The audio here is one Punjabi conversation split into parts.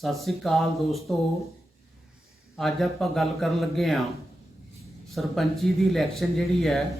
ਸਤਿ ਸ੍ਰੀ ਅਕਾਲ ਦੋਸਤੋ। ਅੱਜ ਆਪਾਂ ਗੱਲ ਕਰਨ ਲੱਗੇ ਆਂ ਸਰਪੰਚੀ ਦੀ ਇਲੈਕਸ਼ਨ ਜਿਹੜੀ ਹੈ,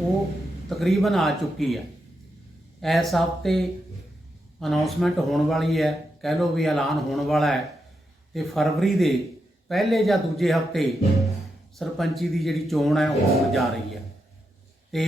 ਉਹ ਤਕਰੀਬਨ ਆ ਚੁੱਕੀ ਹੈ। ਇਸ ਹਫ਼ਤੇ ਅਨਾਉਂਸਮੈਂਟ ਹੋਣ ਵਾਲੀ ਹੈ, ਕਹਿ ਲਓ ਵੀ ਐਲਾਨ ਹੋਣ ਵਾਲਾ ਹੈ। ਤੇ ਫਰਵਰੀ ਦੇ ਪਹਿਲੇ ਜਾਂ ਦੂਜੇ ਹਫ਼ਤੇ ਸਰਪੰਚੀ ਦੀ ਜਿਹੜੀ ਚੋਣ ਹੈ, ਉਹ ਹੋਣ ਜਾ ਰਹੀ ਹੈ। ਤੇ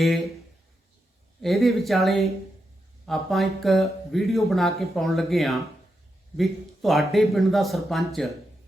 ਇਹਦੇ ਵਿਚਾਲੇ ਆਪਾਂ ਇੱਕ ਵੀਡੀਓ ਬਣਾ ਕੇ ਪਾਉਣ ਲੱਗੇ ਆਂ ਵੀ ਤੁਹਾਡੇ ਪਿੰਡ ਦਾ ਸਰਪੰਚ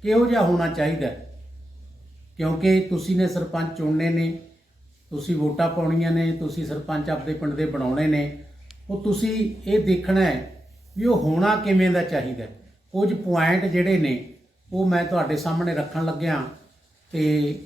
ਕਿਹੋ ਜਿਹਾ ਹੋਣਾ ਚਾਹੀਦਾ ਕਿਉਂਕਿ ਤੁਸੀਂ ਨੇ ਸਰਪੰਚ ਚੁਣਨੇ ਨੇ, ਤੁਸੀਂ ਵੋਟਾਂ ਪਾਉਣੀਆਂ ਨੇ, ਤੁਸੀਂ ਸਰਪੰਚ ਆਪਣੇ ਪਿੰਡ ਦੇ ਬਣਾਉਣੇ ਨੇ, ਉਹ ਤੁਸੀਂ ਇਹ ਦੇਖਣਾ ਹੈ ਵੀ ਉਹ ਹੋਣਾ ਕਿਵੇਂ ਦਾ ਚਾਹੀਦਾ ਕੁਝ ਪੁਆਇੰਟ ਜਿਹੜੇ ਨੇ, ਉਹ ਮੈਂ ਤੁਹਾਡੇ ਸਾਹਮਣੇ ਰੱਖਣ ਲੱਗਿਆ ਤੇ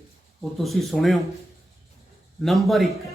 ਉਹ ਤੁਸੀਂ ਸੁਣਿਓ। ਨੰਬਰ 1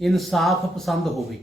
ਇਨਸਾਫ ਪਸੰਦ ਹੋਵੇ।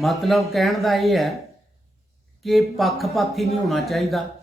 ਮਤਲਬ ਕਹਿਣ ਦਾ ਇਹ ਹੈ ਕਿ ਪੱਖਪਾਤੀ ਨਹੀਂ ਹੋਣਾ ਚਾਹੀਦਾ।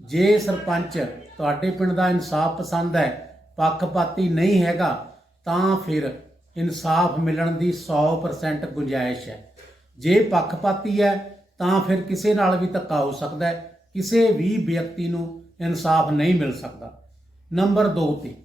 ਜੇ ਸਰਪੰਚ ਤੁਹਾਡੇ ਪਿੰਡ ਦਾ ਇਨਸਾਫ ਪਸੰਦ ਹੈ, ਪੱਖਪਾਤੀ ਨਹੀਂ ਹੈਗਾ, ਤਾਂ ਫਿਰ ਇਨਸਾਫ ਮਿਲਣ ਦੀ 100% ਗੁੰਜਾਇਸ਼ ਹੈ। ਜੇ ਪੱਖਪਾਤੀ ਹੈ, ਤਾਂ ਫਿਰ ਕਿਸੇ ਨਾਲ ਵੀ ਧੱਕਾ ਹੋ ਸਕਦਾ ਹੈ। ਕਿਸੇ ਵੀ ਵਿਅਕਤੀ ਨੂੰ ਇਨਸਾਫ ਨਹੀਂ ਮਿਲ ਸਕਦਾ। ਨੰਬਰ 2 ਤੇ,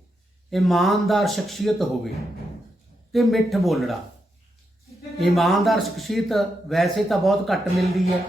ਇਮਾਨਦਾਰ ਸ਼ਖਸੀਅਤ ਹੋਵੇ ਤੇ ਮਿੱਠ ਬੋਲੜਾ ਇਮਾਨਦਾਰ ਸ਼ਖਸੀਅਤ ਵੈਸੇ ਤਾਂ ਬਹੁਤ ਘੱਟ ਮਿਲਦੀ ਹੈ।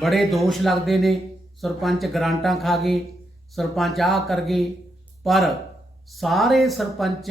ਬੜੇ ਦੋਸ਼ ਲੱਗਦੇ ਨੇ। ਸਰਪੰਚ ਗਰਾਂਟਾਂ ਖਾ ਗਏ, ਸਰਪੰਚ ਆਹ ਕਰ ਗਏ। ਪਰ ਸਾਰੇ ਸਰਪੰਚ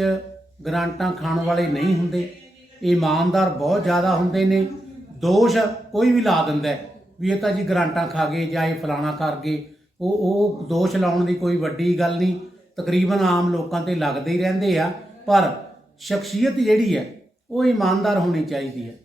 ਗਰਾਂਟਾਂ ਖਾਣ ਵਾਲੇ ਨਹੀਂ ਹੁੰਦੇ। ਇਮਾਨਦਾਰ ਬਹੁਤ ਜ਼ਿਆਦਾ ਹੁੰਦੇ ਨੇ। ਦੋਸ਼ ਕੋਈ ਵੀ ਲਾ ਦਿੰਦਾ ਵੀ ਇਹ ਤਾਂ ਜੀ ਗਰਾਂਟਾਂ ਖਾ ਗਏ ਜਾਂ ਇਹ ਫਲਾਣਾ ਕਰ ਗਏ। ਉਹ ਉਹ ਦੋਸ਼ ਲਾਉਣ ਦੀ ਕੋਈ ਵੱਡੀ ਗੱਲ ਨਹੀਂ। ਤਕਰੀਬਨ ਆਮ ਲੋਕਾਂ ਤੇ ਲੱਗਦੇ ਹੀ ਰਹਿੰਦੇ ਆ। ਪਰ ਸ਼ਖਸੀਅਤ ਜਿਹੜੀ ਹੈ, ਉਹ ਇਮਾਨਦਾਰ ਹੋਣੀ ਚਾਹੀਦੀ ਹੈ।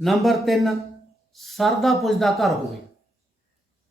ਨੰਬਰ 3 ਸਰਦਾ ਪੁੱਜਦਾ ਘਰ ਹੋਵੇ।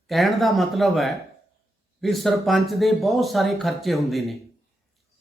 ਕਹਿਣ ਦਾ ਮਤਲਬ ਹੈ ਵੀ ਸਰਪੰਚ ਦੇ ਬਹੁਤ ਸਾਰੇ ਖਰਚੇ ਹੁੰਦੇ ਨੇ।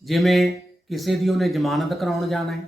ਜਿਵੇਂ ਕਿਸੇ ਦੀ ਉਹਨੇ ਜ਼ਮਾਨਤ ਕਰਾਉਣ ਜਾਣਾ ਹੈ,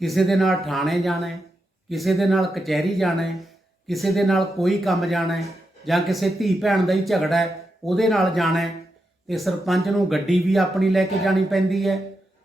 ਕਿਸੇ ਦੇ ਨਾਲ ਥਾਣੇ ਜਾਣਾ ਹੈ, ਕਿਸੇ ਦੇ ਨਾਲ ਕਚਹਿਰੀ ਜਾਣਾ ਹੈ, ਕਿਸੇ ਦੇ ਨਾਲ ਕੋਈ ਕੰਮ ਜਾਣਾ ਹੈ ਜਾਂ ਕਿਸੇ ਧੀ ਭੈਣ ਦਾ ਹੀ ਝਗੜਾ ਹੈ, ਉਹਦੇ ਨਾਲ ਜਾਣਾ ਹੈ ਤੇ ਸਰਪੰਚ ਨੂੰ ਗੱਡੀ ਵੀ ਆਪਣੀ ਲੈ ਕੇ ਜਾਣੀ ਪੈਂਦੀ ਹੈ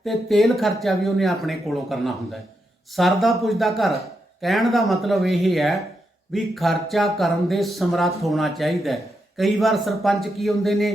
ਤੇ ਤੇਲ ਖਰਚਾ ਵੀ ਉਹਨੇ ਆਪਣੇ ਕੋਲੋਂ ਕਰਨਾ ਹੁੰਦਾ ਹੈ। ਸਰਦਾ ਪੁੱਜਦਾ ਘਰ। ਕਹਿਣ ਦਾ ਮਤਲਬ ਇਹ ਹੈ ਵੀ ਖਰਚਾ ਕਰਨ ਦੇ ਸਮਰੱਥ ਹੋਣਾ ਚਾਹੀਦਾ ਕਈ ਵਾਰ ਸਰਪੰਚ ਕੀ ਹੁੰਦੇ ਨੇ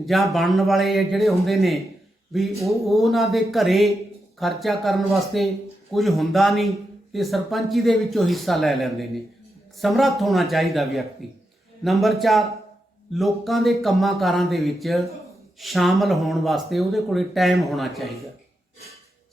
ਜਾਂ ਬਣਨ ਵਾਲੇ ਜਿਹੜੇ ਹੁੰਦੇ ਨੇ ਵੀ ਉਹ ਉਹ ਉਹਨਾਂ ਦੇ ਘਰੇ ਖਰਚਾ ਕਰਨ ਵਾਸਤੇ ਕੁਝ ਹੁੰਦਾ ਨਹੀਂ ਤੇ ਸਰਪੰਚੀ ਦੇ ਵਿੱਚੋਂ ਹਿੱਸਾ ਲੈ ਲੈਂਦੇ ਨੇ। ਸਮਰੱਥ ਹੋਣਾ ਚਾਹੀਦਾ ਵਿਅਕਤੀ। ਨੰਬਰ 4 ਲੋਕਾਂ ਦੇ ਕੰਮਾਂ ਕਾਰਾਂ ਦੇ ਵਿੱਚ ਸ਼ਾਮਲ ਹੋਣ ਵਾਸਤੇ ਉਹਦੇ ਕੋਲੇ ਟਾਈਮ ਹੋਣਾ ਚਾਹੀਦਾ।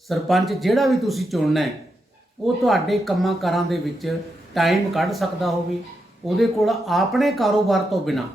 ਸਰਪੰਚ ਜਿਹੜਾ ਵੀ ਤੁਸੀਂ ਚੁਣਨਾ ਹੈ, ਉਹ ਤੁਹਾਡੇ ਕੰਮਾਂ ਕਾਰਾਂ ਦੇ ਵਿੱਚ ਟਾਈਮ ਕੱਢ ਸਕਦਾ ਹੋਵੇ, ਉਹਦੇ ਕੋਲ ਆਪਣੇ ਕਾਰੋਬਾਰ ਤੋਂ ਬਿਨਾ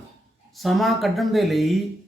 ਸਮਾਂ ਕੱਢਣ ਦੇ ਲਈ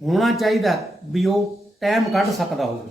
ਹੋਣਾ ਚਾਹੀਦਾ ਵੀ ਉਹ ਟਾਈਮ ਕੱਢ ਸਕਦਾ ਹੋਵੇ।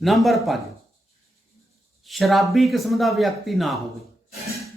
ਨੰਬਰ 5 ਸ਼ਰਾਬੀ ਕਿਸਮ ਦਾ ਵਿਅਕਤੀ ਨਾ ਹੋਵੇ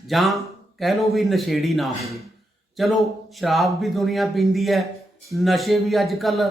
ਜਾਂ ਕਹਿ ਲਓ ਵੀ ਨਸ਼ੇੜੀ ਨਾ ਹੋਵੇ। ਚਲੋ, ਸ਼ਰਾਬ ਵੀ ਦੁਨੀਆ ਪੀਂਦੀ ਹੈ, ਨਸ਼ੇ ਵੀ ਅੱਜ ਕੱਲ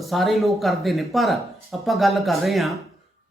ਸਾਰੇ ਲੋਕ ਕਰਦੇ ਨੇ, ਪਰ ਆਪਾਂ ਗੱਲ ਕਰ ਰਹੇ ਹਾਂ,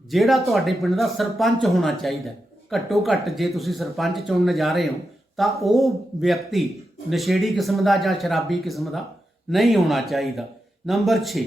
ਜਿਹੜਾ ਤੁਹਾਡੇ ਪਿੰਡ ਦਾ ਸਰਪੰਚ ਹੋਣਾ ਚਾਹੀਦਾ ਘੱਟੋ ਘੱਟ ਜੇ ਤੁਸੀਂ ਸਰਪੰਚ ਚੁਣਨ ਜਾ ਰਹੇ ਹੋ, ਤਾਂ ਉਹ ਵਿਅਕਤੀ ਨਸ਼ੇੜੀ ਕਿਸਮ ਦਾ ਜਾਂ ਸ਼ਰਾਬੀ ਕਿਸਮ ਦਾ ਨਹੀਂ ਹੋਣਾ ਚਾਹੀਦਾ। ਨੰਬਰ 6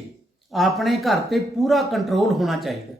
ਆਪਣੇ ਘਰ ਤੇ ਪੂਰਾ ਕੰਟਰੋਲ ਹੋਣਾ ਚਾਹੀਦਾ।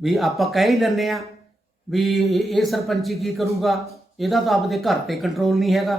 ਵੀ ਆਪਾਂ ਕਹਿ ਹੀ ਲੈਂਦੇ ਆ ਵੀ ਇਹ ਸਰਪੰਚੀ ਕੀ ਕਰੂਗਾ? ਇਹਦਾ ਤਾਂ ਆਪਦੇ ਘਰ ਤੇ ਕੰਟਰੋਲ ਨਹੀਂ ਹੈਗਾ।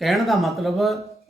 ਕਹਿਣ ਦਾ ਮਤਲਬ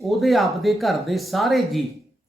ਉਹਦੇ ਆਪਦੇ ਘਰ ਦੇ ਸਾਰੇ ਜੀ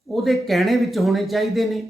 ਉਹਦੇ ਕਹਿਣੇ ਵਿੱਚ ਹੋਣੇ ਚਾਹੀਦੇ ਨੇ,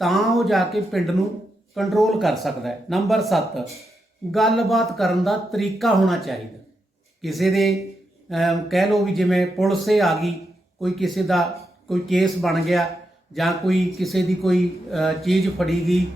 ਤਾਂ ਉਹ ਜਾ ਕੇ ਪਿੰਡ ਨੂੰ ਕੰਟਰੋਲ ਕਰ ਸਕਦਾ ਹੈ। ਨੰਬਰ 7 ਗੱਲਬਾਤ ਕਰਨ ਦਾ ਤਰੀਕਾ ਹੋਣਾ ਚਾਹੀਦਾ। ਕਿਸੇ ਦੇ ਕਹਿ ਲਓ ਵੀ ਜਿਵੇਂ ਪੁਲਿਸੇ ਆ ਗਈ, ਕੋਈ ਕਿਸੇ ਦਾ ਕੋਈ ਕੇਸ ਬਣ ਗਿਆ ਜਾਂ ਕੋਈ ਕਿਸੇ ਦੀ ਕੋਈ ਚੀਜ਼ ਫੜੀ ਗਈ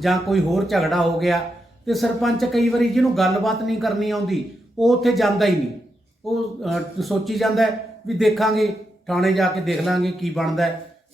ਜਾਂ ਕੋਈ ਹੋਰ ਝਗੜਾ ਹੋ ਗਿਆ ਤੇ ਸਰਪੰਚ ਕਈ ਵਾਰੀ ਜਿਹਨੂੰ ਗੱਲਬਾਤ ਨਹੀਂ ਕਰਨੀ ਆਉਂਦੀ, ਉਹ ਉੱਥੇ ਜਾਂਦਾ ਹੀ ਨਹੀਂ। ਉਹ ਸੋਚੀ ਜਾਂਦਾ ਵੀ ਦੇਖਾਂਗੇ, ਥਾਣੇ ਜਾ ਕੇ ਦੇਖ ਲਾਂਗੇ ਕੀ ਬਣਦਾ,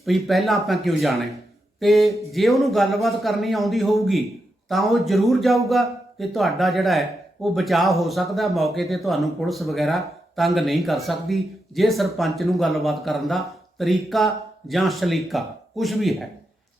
ਵੀ ਪਹਿਲਾਂ ਆਪਾਂ ਕਿਉਂ ਜਾਣਾ। ਹੈ ਤੇ ਜੇ ਉਹਨੂੰ ਗੱਲਬਾਤ ਕਰਨੀ ਆਉਂਦੀ ਹੋਊਗੀ ਤਾਂ ਉਹ ਜ਼ਰੂਰ ਜਾਊਗਾ ਤੇ ਤੁਹਾਡਾ ਜਿਹੜਾ ਹੈ, ਉਹ ਬਚਾਅ ਹੋ ਸਕਦਾ ਮੌਕੇ ਤੇ ਤੁਹਾਨੂੰ ਪੁਲਿਸ ਵਗੈਰਾ ਤੰਗ ਨਹੀਂ ਕਰ ਸਕਦੀ। ਜੇ ਸਰਪੰਚ ਨੂੰ ਗੱਲਬਾਤ ਕਰਨ ਦਾ ਤਰੀਕਾ ਜਾਂ ਸ਼ਲੀਕਾ ਕੁਝ ਵੀ ਹੈ।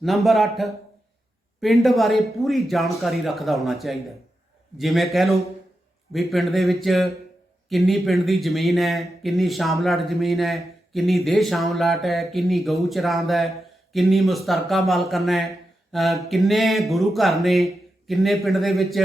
ਨੰਬਰ 8 ਪਿੰਡ ਬਾਰੇ ਪੂਰੀ ਜਾਣਕਾਰੀ ਰੱਖਦਾ ਹੋਣਾ ਚਾਹੀਦਾ। ਜਿਵੇਂ ਕਹਿ ਲਓ ਵੀ ਪਿੰਡ ਦੇ ਵਿੱਚ ਕਿੰਨੀ ਪਿੰਡ ਦੀ ਜ਼ਮੀਨ ਹੈ, ਕਿੰਨੀ ਸ਼ਾਮਲਾਟ ਜ਼ਮੀਨ ਹੈ, ਕਿੰਨੀ ਦੇਹ ਸ਼ਾਮਲਾਟ ਹੈ, ਕਿੰਨੀ ਗਊ ਚਰਾਂਦ ਹੈ, ਕਿੰਨੀ ਮੁਸ਼ਤਰਕਾ ਮਾਲਕਾਨਾ ਹੈ ਕਿੰਨੇ ਗੁਰੂ ਘਰ ਨੇ ਕਿੰਨੇ ਪਿੰਡ ਦੇ ਵਿੱਚ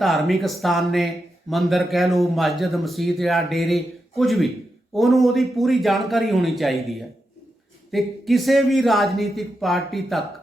ਧਾਰਮਿਕ ਸਥਾਨ ਨੇ, ਮੰਦਰ ਕਹਿ ਲਓ, ਮਸਜਿਦ ਮਸਜਿਦ ਜਾਂ ਡੇਰੇ, ਕੁਝ ਵੀ, ਉਹਨੂੰ ਉਹਦੀ ਪੂਰੀ ਜਾਣਕਾਰੀ ਹੋਣੀ ਚਾਹੀਦੀ ਹੈ। ਤੇ ਕਿਸੇ ਵੀ ਰਾਜਨੀਤਿਕ ਪਾਰਟੀ ਤੱਕ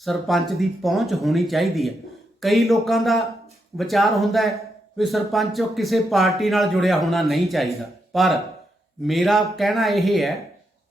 ਸਰਪੰਚ ਦੀ ਪਹੁੰਚ ਹੋਣੀ ਚਾਹੀਦੀ ਹੈ। ਕਈ ਲੋਕਾਂ ਦਾ ਵਿਚਾਰ ਹੁੰਦਾ ਹੈ ਵੀ ਸਰਪੰਚ ਕਿਸੇ ਪਾਰਟੀ ਨਾਲ ਜੁੜਿਆ ਹੋਣਾ ਨਹੀਂ ਚਾਹੀਦਾ। ਪਰ ਮੇਰਾ ਕਹਿਣਾ ਇਹ ਹੈ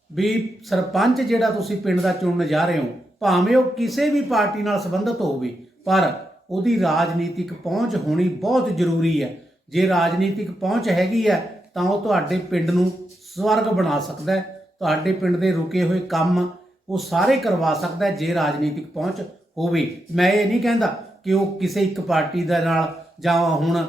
ਵੀ ਸਰਪੰਚ ਜਿਹੜਾ ਤੁਸੀਂ ਪਿੰਡ ਦਾ ਚੁਣਨ ਜਾ ਰਹੇ ਹੋ, ਭਾਵੇਂ ਉਹ ਕਿਸੇ ਵੀ ਪਾਰਟੀ ਨਾਲ ਸੰਬੰਧਿਤ ਹੋਵੇ ਪਰ ਉਹਦੀ ਰਾਜਨੀਤਿਕ ਪਹੁੰਚ ਹੋਣੀ ਬਹੁਤ ਜ਼ਰੂਰੀ ਹੈ। ਜੇ ਰਾਜਨੀਤਿਕ ਪਹੁੰਚ ਹੈਗੀ ਹੈ, ਤਾਂ ਉਹ ਤੁਹਾਡੇ ਪਿੰਡ ਨੂੰ ਸਵਰਗ ਬਣਾ ਸਕਦਾ ਹੈ। ਤੁਹਾਡੇ ਪਿੰਡ ਦੇ ਰੁਕੇ ਹੋਏ ਕੰਮ ਉਹ ਸਾਰੇ ਕਰਵਾ ਸਕਦਾ ਜੇ ਰਾਜਨੀਤਿਕ ਪਹੁੰਚ ਹੋਵੇ। ਮੈਂ ਇਹ ਨਹੀਂ ਕਹਿੰਦਾ ਕਿ ਉਹ ਕਿਸੇ ਇੱਕ ਪਾਰਟੀ ਦੇ ਨਾਲ ਜਾਂ ਹੁਣ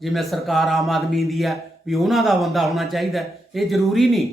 ਜਿਵੇਂ ਸਰਕਾਰ ਆਮ ਆਦਮੀ ਦੀ ਹੈ ਵੀ ਉਹਨਾਂ ਦਾ ਬੰਦਾ ਹੋਣਾ ਚਾਹੀਦਾ ਇਹ ਜ਼ਰੂਰੀ ਨਹੀਂ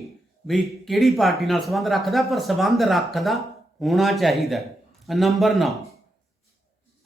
ਵੀ ਕਿਹੜੀ ਪਾਰਟੀ ਨਾਲ ਸੰਬੰਧ ਰੱਖਦਾ, ਪਰ ਸੰਬੰਧ ਰੱਖਦਾ ਹੋਣਾ ਚਾਹੀਦਾ ਨੰਬਰ 9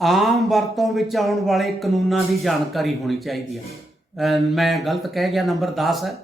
ਆਮ ਵਰਤੋਂ ਵਿੱਚ ਆਉਣ ਵਾਲੇ ਕਾਨੂੰਨਾਂ ਦੀ ਜਾਣਕਾਰੀ ਹੋਣੀ ਚਾਹੀਦੀ ਹੈ। ਮੈਂ ਗਲਤ ਕਹਿ ਗਿਆ, ਨੰਬਰ 10 ਹੈ।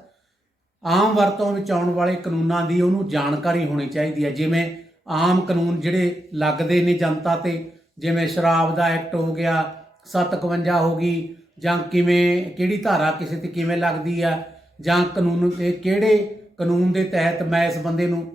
ਆਮ ਵਰਤੋਂ ਵਿੱਚ ਆਉਣ ਵਾਲੇ ਕਾਨੂੰਨਾਂ ਦੀ ਉਹਨੂੰ ਜਾਣਕਾਰੀ ਹੋਣੀ ਚਾਹੀਦੀ ਹੈ। ਜਿਵੇਂ ਆਮ ਕਾਨੂੰਨ ਜਿਹੜੇ ਲੱਗਦੇ ਨੇ ਜਨਤਾ ਤੇ, ਜਿਵੇਂ ਸ਼ਰਾਬ ਦਾ ਐਕਟ ਹੋ ਗਿਆ 751 ਹੋ ਗਈ, ਜਾਂ ਕਿਵੇਂ, ਕਿਹੜੀ ਧਾਰਾ ਕਿਸੇ ਤੇ ਕਿਵੇਂ ਲੱਗਦੀ ਆ ਜਾਂ ਕਾਨੂੰਨ ਇਹ ਕਿਹੜੇ ਕਾਨੂੰਨ ਦੇ ਤਹਿਤ ਮੈਂ ਇਸ ਬੰਦੇ ਨੂੰ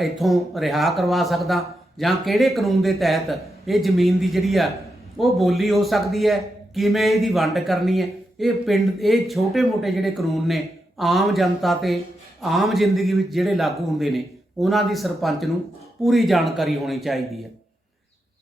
ਇੱਥੋਂ ਰਿਹਾ ਕਰਵਾ ਸਕਦਾ। ਜਾਂ ਕਿਹੜੇ ਕਾਨੂੰਨ ਦੇ ਤਹਿਤ ਇਹ ਜ਼ਮੀਨ ਦੀ ਜਿਹੜੀ ਆ, ਉਹ ਬੋਲੀ ਹੋ ਸਕਦੀ ਹੈ? ਕਿਵੇਂ ਇਹਦੀ ਵੰਡ ਕਰਨੀ ਹੈ? ਇਹ ਪਿੰਡ, ਇਹ ਛੋਟੇ-ਮੋਟੇ ਜਿਹੜੇ ਕਾਨੂੰਨ ਨੇ, ਆਮ ਜਨਤਾ ਤੇ ਆਮ ਜ਼ਿੰਦਗੀ ਵਿੱਚ ਜਿਹੜੇ ਲਾਗੂ ਹੁੰਦੇ ਨੇ, ਉਹਨਾਂ ਦੀ ਸਰਪੰਚ ਨੂੰ ਪੂਰੀ ਜਾਣਕਾਰੀ ਹੋਣੀ ਚਾਹੀਦੀ ਹੈ।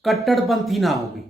ਕੱਟੜਪੰਥੀ ਨਾ ਹੋਵੇ।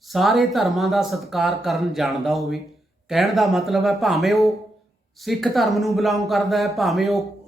ਸਾਰੇ ਧਰਮਾਂ ਦਾ ਸਤਿਕਾਰ ਕਰਨ ਜਾਣਦਾ ਹੋਵੇ। ਕਹਿਣ ਦਾ ਮਤਲਬ ਹੈ ਭਾਵੇਂ ਉਹ ਸਿੱਖ ਧਰਮ ਨੂੰ ਬਿਲੋਂਗ ਕਰਦਾ ਹੈ, ਭਾਵੇਂ ਉਹ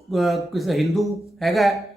ਕਿਸੇ ਹਿੰਦੂ ਹੈਗਾ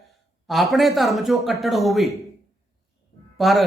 ਆਪਣੇ ਧਰਮ ਚੋਂ ਕੱਟੜ ਹੋਵੇ, ਪਰ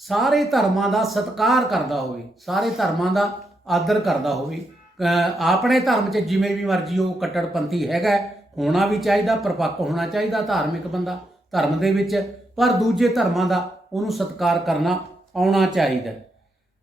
ਸਾਰੇ ਧਰਮਾਂ ਦਾ ਸਤਿਕਾਰ ਕਰਦਾ ਹੋਵੇ, ਸਾਰੇ ਧਰਮਾਂ ਦਾ ਆਦਰ ਕਰਦਾ ਹੋਵੇ ਆਪਣੇ ਧਰਮ 'ਚ ਜਿਵੇਂ ਵੀ ਮਰਜ਼ੀ ਉਹ ਕੱਟੜਪੰਥੀ ਹੈਗਾ, ਹੋਣਾ ਵੀ ਚਾਹੀਦਾ, ਪਰਪੱਕ ਹੋਣਾ ਚਾਹੀਦਾ, ਧਾਰਮਿਕ ਬੰਦਾ ਧਰਮ ਦੇ ਵਿੱਚ, ਪਰ ਦੂਜੇ ਧਰਮਾਂ ਦਾ ਉਹਨੂੰ ਸਤਿਕਾਰ ਕਰਨਾ ਆਉਣਾ ਚਾਹੀਦਾ ਹੈ।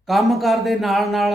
ਕੰਮਕਾਰ ਦੇ ਨਾਲ ਨਾਲ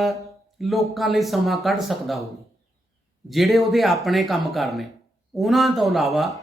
ਲੋਕਾਂ ਲਈ ਸਮਾਂ ਕੱਢ ਸਕਦਾ ਹੋਵੇ, ਜਿਹੜੇ ਉਹਦੇ ਆਪਣੇ ਕੰਮ ਕਰਨੇ ਉਹਨਾਂ ਤੋਂ ਇਲਾਵਾ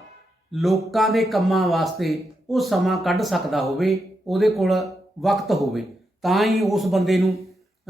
ਲੋਕਾਂ ਦੇ ਕੰਮਾਂ ਵਾਸਤੇ ਉਹ ਸਮਾਂ ਕੱਢ ਸਕਦਾ ਹੋਵੇ, ਉਹਦੇ ਕੋਲ ਵਕਤ ਹੋਵੇ, ਤਾਂ ਹੀ ਉਸ ਬੰਦੇ ਨੂੰ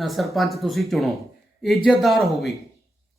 ਸਰਪੰਚ ਤੁਸੀਂ ਚੁਣੋ। ਇੱਜ਼ਤਦਾਰ ਹੋਵੇ,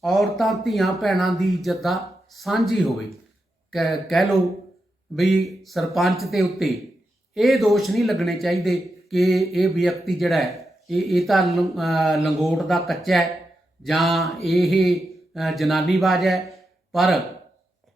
ਔਰਤਾਂ, ਧੀਆਂ, ਭੈਣਾਂ ਦੀ ਇੱਜ਼ਤ ਦਾ ਸਾਂਝੀ ਹੋਵੇ। ਕਹਿ ਕਹਿ ਲਓ ਵੀ ਸਰਪੰਚ ਦੇ ਉੱਤੇ ਇਹ ਦੋਸ਼ ਨਹੀਂ ਲੱਗਣੇ ਚਾਹੀਦੇ ਕਿ ਇਹ ਵਿਅਕਤੀ ਜਿਹੜਾ ਹੈ, ਇਹ ਇਹ ਤਾਂ ਲ- ਲੰਗੋਟ ਦਾ ਕੱਚਾ ਹੈ ਜਾਂ ਇਹ ਜਨਾਨੀਬਾਜ਼ ਹੈ, ਪਰ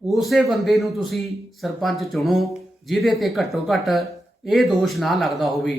ਉਸੇ ਬੰਦੇ ਨੂੰ ਤੁਸੀਂ ਸਰਪੰਚ ਚੁਣੋ, ਜਿਹਦੇ ਤੇ ਘੱਟੋ ਘੱਟ ਇਹ ਦੋਸ਼ ਨਾ ਲੱਗਦਾ ਹੋਵੇ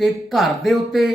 ਤੇ ਘਰ ਦੇ ਉੱਤੇ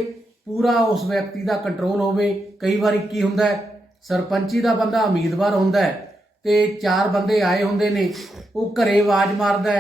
ਪੂਰਾ ਉਸ ਵਿਅਕਤੀ ਦਾ ਕੰਟਰੋਲ ਹੋਵੇ। ਕਈ ਵਾਰੀ ਕੀ ਹੁੰਦਾ ਸਰਪੰਚੀ ਦਾ ਬੰਦਾ ਉਮੀਦਵਾਰ ਹੁੰਦਾ ਹੈ ਤੇ ਚਾਰ ਬੰਦੇ ਆਏ ਹੁੰਦੇ ਨੇ, ਉਹ ਘਰੇ ਆਵਾਜ਼ ਮਾਰਦਾ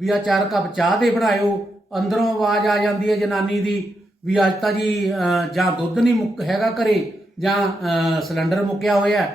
ਵੀ ਆ ਚਾਰ ਕੱਪ ਚਾਹ ਦੇ ਬਣਾਇਓ, ਅੰਦਰੋਂ ਆਵਾਜ਼ ਆ ਜਾਂਦੀ ਹੈ ਜਨਾਨੀ ਦੀ ਵੀ ਅੱਜ ਤਾਂ ਜੀ ਜਾਂ ਦੁੱਧ ਨਹੀਂ ਮੁੱਕ ਹੈਗਾ ਘਰੇ ਜਾਂ ਸਿਲੰਡਰ ਮੁੱਕਿਆ ਹੋਇਆ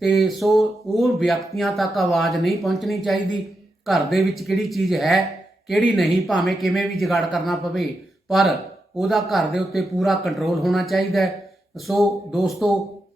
ਤੇ ਸੋ ਉਹ ਵਿਅਕਤੀਆਂ ਤੱਕ ਆਵਾਜ਼ ਨਹੀਂ ਪਹੁੰਚਣੀ ਚਾਹੀਦੀ। ਘਰ ਦੇ ਵਿੱਚ ਕਿਹੜੀ ਚੀਜ਼ ਹੈ, ਕਿਹੜੀ ਨਹੀਂ, ਭਾਵੇਂ ਕਿਵੇਂ ਵੀ ਜਗਾੜ ਕਰਨਾ ਪਵੇ, ਪਰ ਉਹਦਾ ਘਰ ਦੇ ਉੱਤੇ ਪੂਰਾ ਕੰਟਰੋਲ ਹੋਣਾ ਚਾਹੀਦਾ ਹੈ। ਸੋ ਦੋਸਤੋ,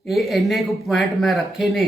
ਇਹ ਇੰਨੇ ਕੁ ਪੁਆਇੰਟ ਮੈਂ ਰੱਖੇ ਨੇ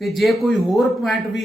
ਤੇ ਜੇ ਕੋਈ ਹੋਰ ਪੁਆਇੰਟ ਵੀ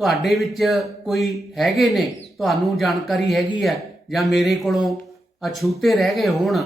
ਤੁਹਾਡੇ ਵਿੱਚ ਕੋਈ ਹੈਗੇ ਨੇ, ਤੁਹਾਨੂੰ ਜਾਣਕਾਰੀ ਹੈਗੀ ਹੈ ਜਾਂ ਮੇਰੇ ਕੋਲੋਂ ਅਛੂਤੇ ਰਹਿ ਗਏ ਹੋਣ,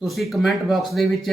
ਤੁਸੀਂ ਕਮੈਂਟ ਬਾਕਸ ਦੇ ਵਿੱਚ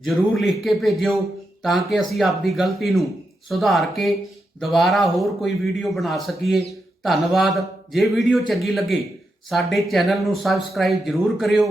ਜਰੂਰ ਲਿਖ ਕੇ ਭੇਜਿਓ ਤਾਂ ਕਿ ਅਸੀਂ ਆਪਦੀ ਗਲਤੀ ਨੂੰ ਸੁਧਾਰ ਕੇ ਦੁਬਾਰਾ ਹੋਰ ਕੋਈ ਵੀਡੀਓ ਬਣਾ ਸਕੀਏ। ਧੰਨਵਾਦ। ਜੇ ਵੀਡੀਓ ਚੰਗੀ ਲੱਗੇ, ਸਾਡੇ ਚੈਨਲ ਨੂੰ ਸਬਸਕ੍ਰਾਈਬ ਜਰੂਰ ਕਰਿਓ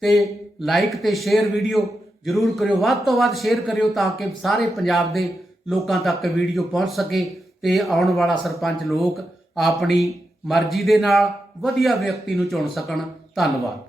ਤੇ ਲਾਈਕ ਤੇ ਸ਼ੇਅਰ ਵੀਡੀਓ ਜਰੂਰ ਕਰਿਓ। ਵੱਧ ਤੋਂ ਵੱਧ ਸ਼ੇਅਰ ਕਰਿਓ ਤਾਂ ਕਿ ਸਾਰੇ ਪੰਜਾਬ ਦੇ ਲੋਕਾਂ ਤੱਕ ਵੀਡੀਓ ਪਹੁੰਚ ਸਕੇ ਤੇ ਆਉਣ ਵਾਲਾ ਸਰਪੰਚ ਲੋਕ ਆਪਣੀ ਮਰਜ਼ੀ ਦੇ ਨਾਲ ਵਧੀਆ ਵਿਅਕਤੀ ਨੂੰ ਚੁਣ ਸਕਣ। ਧੰਨਵਾਦ।